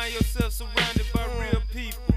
find yourself surrounded by real people.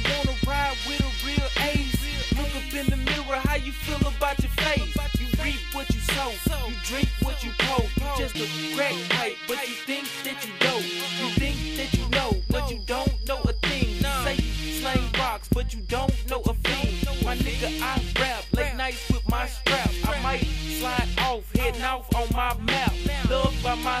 Wanna ride with a real ace. Look up in the mirror, how you feel about your face? You reap what you sow, you drink what you pour. You just a crack pipe, but you think that you know. You think that you know, but you don't know a thing. You say you slang rocks, but you don't know a thing. My nigga, I rap late nights with my strap. I might slide off, heading off on my map. Loved by my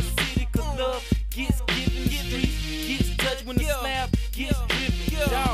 city, cause love gets given. Streets gets touched when the slab gets driven. Dog,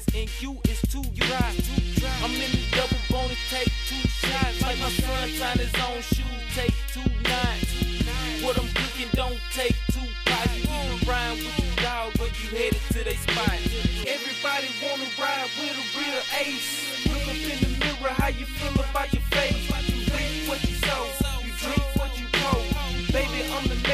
points, and you is too dry. I'm in the double bonus, take two shots. Like my son tying his own shoes, take two nines. What I'm cooking don't take two pots. You can rhyme with your dog, but you headed to they spot. Everybody wanna ride with a real ace. Look up in the mirror, how you feel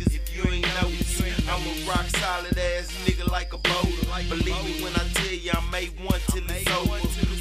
niggas if you ain't noticed. I'm a rock solid ass nigga like a boulder. Believe me when I tell you I made one till it's over.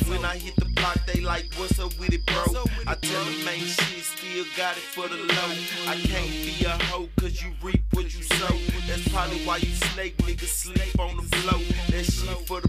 When I hit the block, they like, what's up with it, bro? I tell them ain't shit, still got it for the low. I can't be a hoe cause you reap what you sow. That's probably why you snake niggas sleep on the floor. That shit for the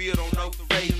real, don't know fake.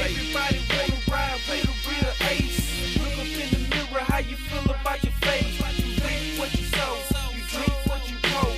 Everybody wanna ride with a real ace. Look up in the mirror, how you feel about your face? You reap what you sow, you drink what you pour.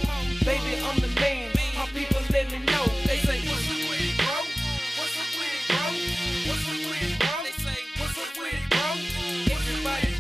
Baby, I'm the man. My people let me know. They say, What's up with it, bro? What's up with it, bro? What's up with it, bro? They say, What's up with it, bro? Everybody?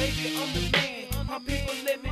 Baby, I'm the man. My people let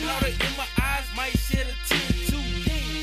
Gunpowder in my eyes might shed a tear too.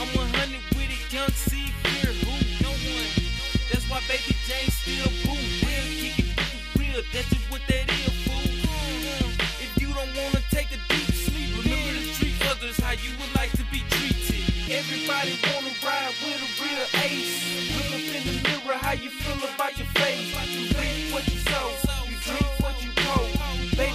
I'm 100 with it, Young Seed fear who? No one. That's why baby Jane still